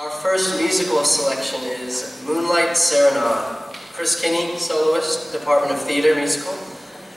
Our first musical selection is Moonlight Serenade. Chris Kinney, soloist, Department of Theater musical,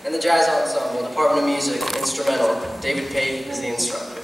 and the Jazz Ensemble, Department of Music, instrumental. David Pate is the instructor.